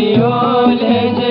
Yol ece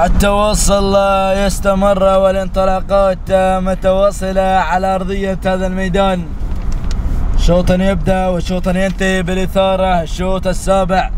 التوصل يستمر والانطلاقات متواصلة على أرضية هذا الميدان. شوط يبدأ وشوط ينتهي بالإثارة. الشوط السابع.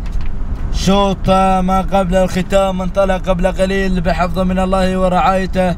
شوط ما قبل الختام انطلق قبل قليل بحفظ من الله ورعايته.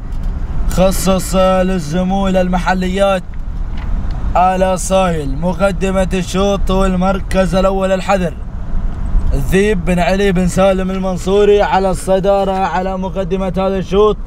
خصص للزمول المحليات. آل صايل مقدمة الشوط والمركز الأول الحذر. الذيب بن علي بن سالم المنصوري على الصدارة على مقدمة هذا الشوط.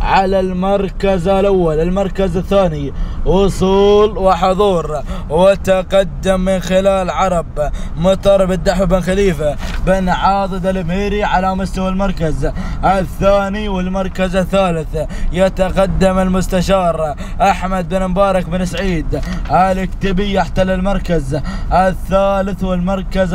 على المركز الأول المركز الثاني وصول وحضور وتقدم من خلال عرب مطر بالدحو بن خليفة بن عاضد المهيري على مستوى المركز الثاني والمركز الثالث. يتقدم المستشار أحمد بن مبارك بن سعيد. الكتبي يحتل المركز الثالث والمركز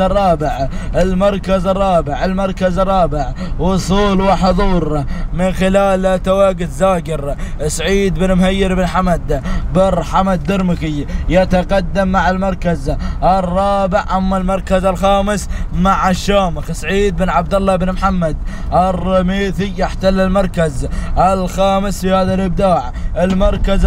الرابع. المركز الرابع المركز الرابع. وصول وحضور من خلال تواجد زاقر سعيد بن مهير بن حمد بر حمد درمكي يتقدم مع المركز الرابع. أما المركز الخامس مع الشامخ سعيد بن عبد الله بن محمد. الرميثي يحتل المركز الخامس في هذا الإبداع. المركز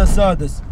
السادس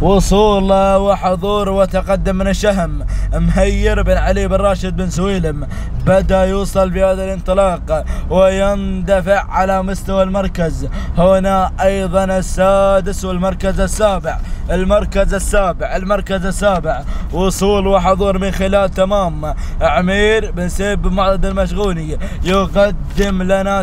وصول وحضور وتقدم من الشهم مهير بن علي بن راشد بن سويلم. بدا يوصل بهذا الانطلاق ويندفع على مستوى المركز. هنا أيضا السادس والمركز السابع. المركز السابع المركز السابع. وصول وحضور من خلال تمام. عمير بن سيف بن معرض المشغوني يقدم لنا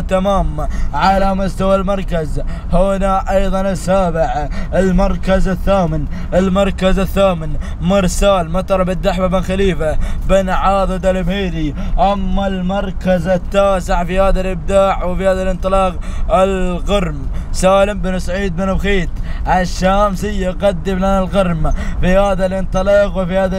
تمام على مستوى المركز. هنا أيضا السابع المركز الثامن. المركز الثامن مرسال مطر بالدحبة بن خليفة بن عاضد المهيري أما المركز التاسع في هذا الإبداع وفي هذا الانطلاق الغرم سالم بن سعيد بن بخيت الشامسي يقدم لنا الغرم في هذا الانطلاق وفي هذا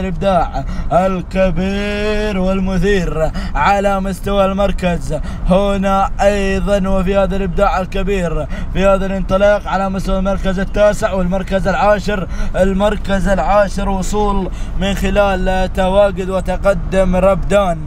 الإبداع. الكبير والمثير على مستوى المركز. هنا أيضا وفي هذا الإبداع الكبير في هذا الانطلاق على مستوى المركز التاسع والمركز العاشر. المركز العاشر وصول من خلال تواجد وتقدم ربدان.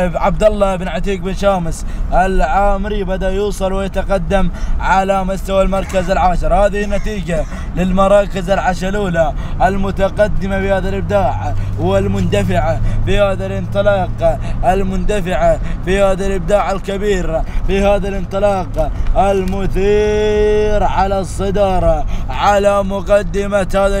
عبد الله بن عتيق بن شامس العامري بدأ يوصل ويتقدم على مستوى المركز العاشر. هذه النتيجة للمراكز العشر الأولى المتقدمة بهذا الإبداع. والمندفعة في هذا الانطلاق المندفعة في هذا الإبداع الكبير في هذا الانطلاق المثير على الصدارة على مقدمة هذا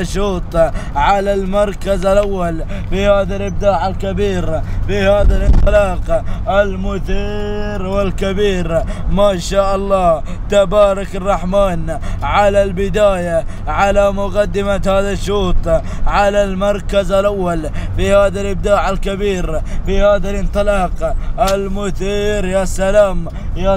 الشوط على المركز الأول في هذا الإبداع الكبير في هذا الانطلاق المثير والكبير. ما شاء الله تبارك الرحمن على البداية على مقدمة هذا الشوط على المركز الأول. في هذا الإبداع الكبير في هذا الانطلاق المثير. يا سلام يا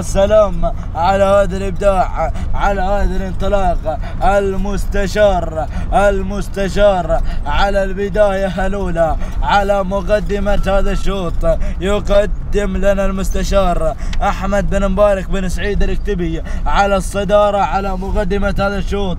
سلام على هذا الإبداع على هذا الانطلاق المستشار المستشار على البداية الأولى على مقدمة هذا الشوط. يقدم لنا المستشار أحمد بن مبارك بن سعيد الكتبي على الصدارة على مقدمة هذا الشوط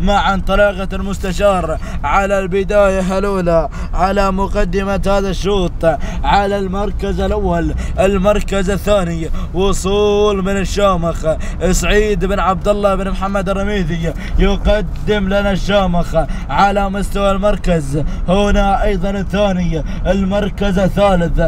مع انطلاقة المستشار على البداية الأولى. مقدمة هذا الشوط على المركز الأول المركز الثاني وصول من الشامخ سعيد بن عبد الله بن محمد الرميثي يقدم لنا الشامخ على مستوى المركز. هنا أيضا الثاني المركز الثالث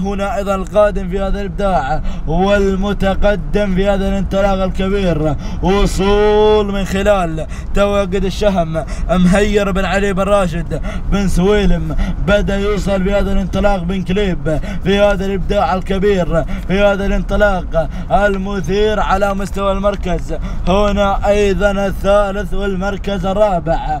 هنا أيضا القادم في هذا الإبداع؟ والمتقدم في هذا الانطلاق الكبير وصول من خلال تواجد الشهم مهير بن علي بن راشد بن سويلم بدأ يوصل في هذا الانطلاق بن كليب في هذا الإبداع الكبير في هذا الانطلاق المثير على مستوى المركز. هنا أيضا الثالث والمركز الرابع.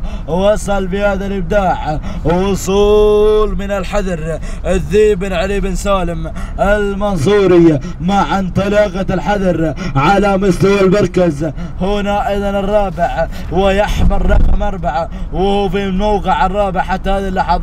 وصل بهذا الإبداع. وصول من الحذر الذيب بن علي بن سالم المنصوري مع انطلاقة الحذر على مستوى المركز. هنا أيضا الرابع ويحمل رقم أربعة. وهو في الموقع الرابع حتى هذه اللحظات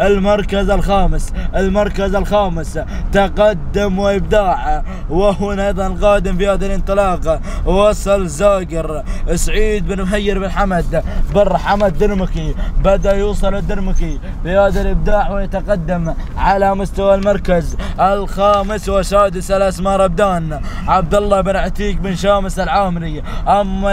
المركز الخامس المركز الخامس. تقدم وإبداع. وهنا أيضا قادم في هذا الانطلاق. وصل زاقر. سعيد بن مهير بن حمد. بن حمد درمكي. بدأ يوصل الدرمكي. في هذا الإبداع ويتقدم على مستوى المركز الخامس وسادس الأسمار أبدان عبد الله بن عتيق بن شامس العامري. أما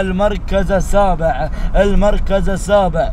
المركز السابع المركز السابع.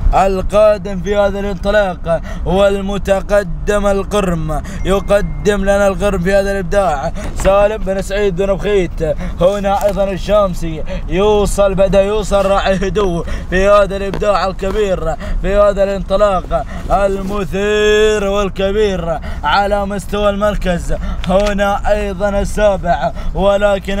القادم في هذا الانطلاق والمتقدم القرم. يقدم لنا القرم في هذا الإبداع. سالم بن سعيد بن بخيت هنا أيضا الشامسي. يوصل بدأ يوصل راعي هدوء في هذا الإبداع الكبير في هذا الإنطلاق المثير والكبير على مستوى المركز. هنا أيضا السابع ولكن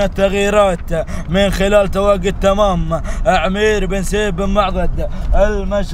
التغييرات من خلال تواجد تمام. عمير بن سيف بن معضد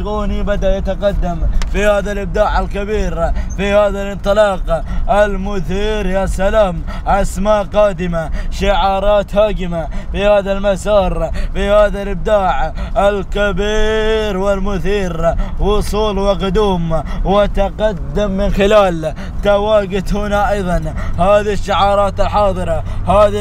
المشغوني بدأ يتقدم. في هذا الإبداع الكبير في هذا الانطلاق المثير يا سلام أسماء قادمة شعارات هاجمة في هذا المسار في هذا الإبداع الكبير والمثير وصول وقدوم وتقدم من خلال تواجد هنا أيضا. هذه الشعارات الحاضرة هذه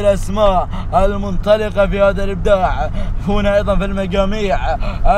الأسماء المنطلقة في هذا الإبداع هنا أيضا في المجاميع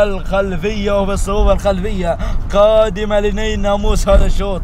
الخلفية وفي الصفوف الخلفية. قادمة لنيل ناموس هذا الشوط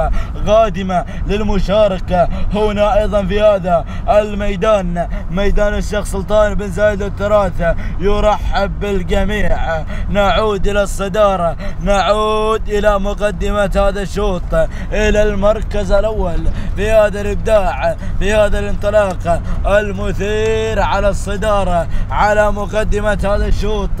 قادمة للمشاركه هنا أيضا في هذا الميدان ميدان الشيخ سلطان بن زايد التراث يرحب بالجميع. نعود إلى الصدارة نعود إلى مقدمة هذا الشوط إلى المركز الأول في هذا الإبداع في هذا الانطلاق المثير على الصدارة على مقدمة هذا الشوط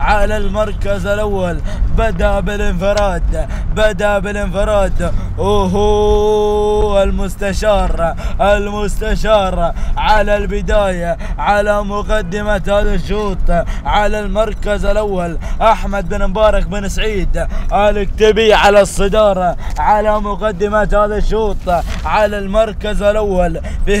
على المركز الأول. بدأ بالانفراد بدا بالانفراد. وهو المستشار المستشار على البداية على مقدمة هذا الشوط على المركز الأول أحمد بن مبارك بن سعيد الكتبي على الصدارة على مقدمة هذا الشوط على المركز الأول في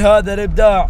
هذا الإبداع.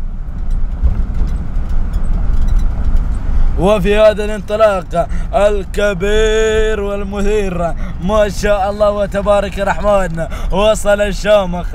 وفي هذا الانطلاق الكبير والمثير ما شاء الله وتبارك الرحمن. وصل الشامخ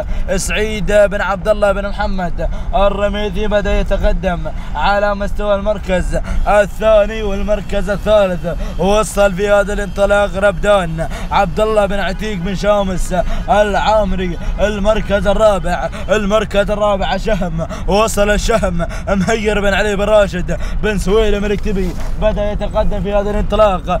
سعيد بن عبد الله بن محمد. الرميدي بدأ يتقدم على مستوى المركز الثاني والمركز الثالث. وصل في هذا الانطلاق ربدان عبد الله بن عتيق بن شامس العامري. المركز الرابع المركز الرابع شهم. وصل الشهم مهير بن علي بن راشد بن سويلم الكتبي بدأ يتقدم في هذا الانطلاق.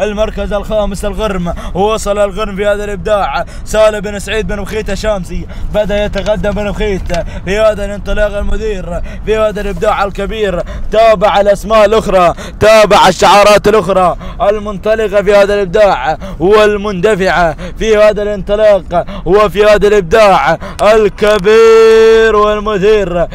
المركز الخامس الغرم وصل الغرم في هذا الإبداع. سالم بن سعيد بن بخيت الشامسي بدأ يتقدم بن بخيت في هذا الانطلاق المدير في هذا الإبداع الكبير. تابع الأسماء الأخرى تابع الشعارات الأخرى. المنطلقه في هذا الإبداع والمندفعه في هذا الانطلاق وفي هذا الإبداع الكبير والمثير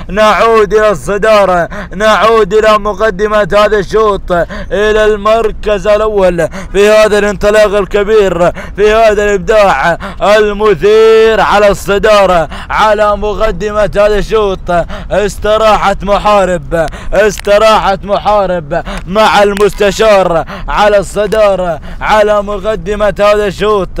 نعود إلى الصدارة نعود إلى مقدمة هذا الشوط إلى المركز الأول. في هذا الانطلاق الكبير في هذا الإبداع المثير على الصداره على مقدمة هذا الشوط. استراحت محارب استراحت محارب مع المستشار على الصداره على مقدمة هذا الشوط.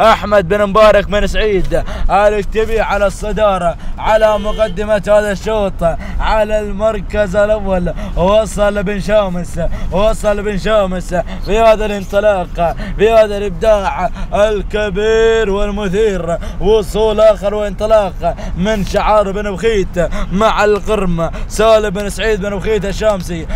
أحمد بن مبارك بن سعيد الكتبي على الصداره على مقدمة هذا الشوط. على المركز الأول وصل بن شامس وصل بن شامس في هذا الانطلاق في هذا الإبداع الكبير والمثير. وصول آخر وانطلاق من شعار بن بخيت مع القرم. سالم بن سعيد بن بخيت الشامسي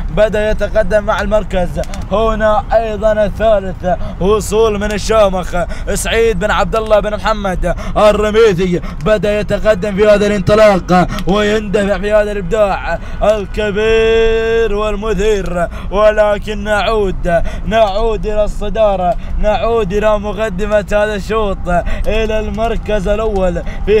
بدأ يتقدم مع المركز. هنا أيضا الثالث وصول من الشامخ سعيد بن عبد الله بن محمد الرميثي. بدأ يتقدم في هذا الانطلاق ويندفع في هذا الإبداع الكبير والمثير. ولكن نعود نعود إلى الصدارة نعود إلى مقدمة هذا الشوط إلى المركز الأول في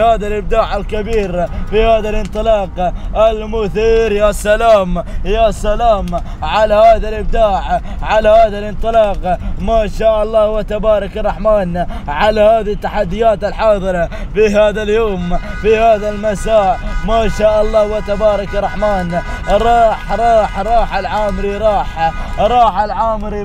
هذا الإبداع الكبير في هذا الانطلاق المثير. يا سلام يا سلام على هذا الإبداع على هذا الانطلاق. ما شاء الله وتبارك الرحمن. على هذه التحديات الحاضرة في هذا اليوم في هذا المساء. ما شاء الله وتبارك الرحمن. راح راح راح العامري راح راح العامري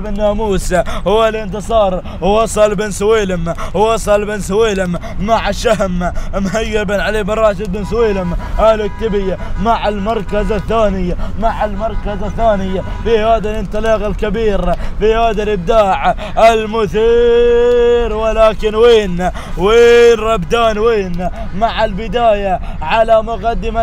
بالناموس هو الانتصار وصل بن سويلم وصل بن سويلم مع الشهم مهير بن علي بن راشد بن سويلم. الكتبي مع المركز الثاني مع المركز الثاني. في هذا الانطلاق الكبير في هذا الإبداع المثير. ولكن وين وين ربدان؟ وين؟ مع البداية على مقدمة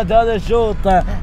هذا الشوط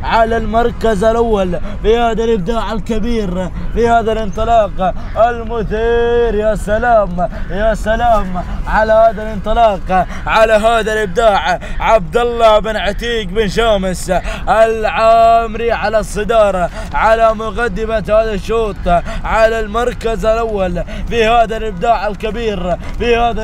على المركز الأول في هذا الإبداع الكبير في هذا الانطلاق المثير. يا سلام يا سلام على هذا الانطلاق على هذا الإبداع. عبد الله بن عتيق بن شامس العامري على الصداره على مقدمة هذا الشوط على المركز الأول في هذا الإبداع الكبير في هذا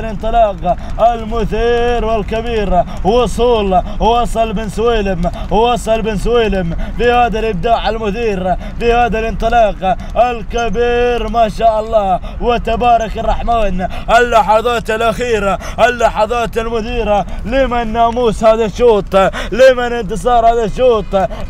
الانطلاق المثير والكبير. وصول وصل بن سويلم وصل بن سويلم في هذا الإبداع المثير في هذا الانطلاق الكبير ما شاء الله وتبارك الرحمن اللحظات الاخيره اللحظات المثيره لمن ناموس هذا الشوط؟ لمن انتصار هذا الشوط؟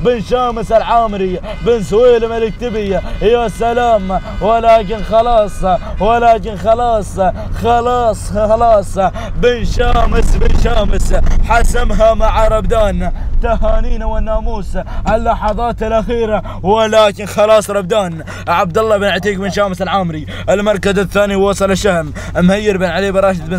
بن شامس العامري بن سويلم الكتبي يا سلام ولكن خلاص ولكن خلاص خلاص خلاص. بن شامس بن شامس حسمها مع ربدان تهانينا والناموس اللحظات الأخيرة. ولكن خلاص ربدان عبد الله بن عتيق بن شامس العامري المركز الثاني وصل الشهم. مهير بن علي بن راشد بن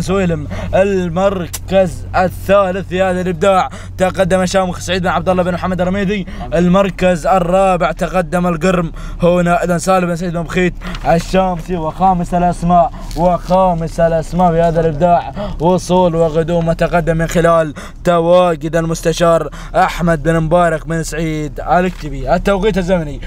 سويلم المركز الثالث في هذا الإبداع. تقدم شامخ سعيد بن عبد الله بن محمد الرميدي. المركز الرابع تقدم القرم. هنا اذا سالم بن سعيد بن بخيت الشامسي وخامس الأسماء. وخامس الأسماء في هذا الإبداع. وصول وقدوم تقدم من خلال تواجد المستشار أحمد بن مبارك بن سعيد. الكتبي التوقيت الزمني.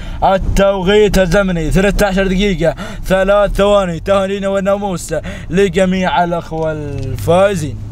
التوقيت الزمني. 13 دقيقة. ثلاث ثواني. تهانينا والناموس لجميع الأخوة الفائزين.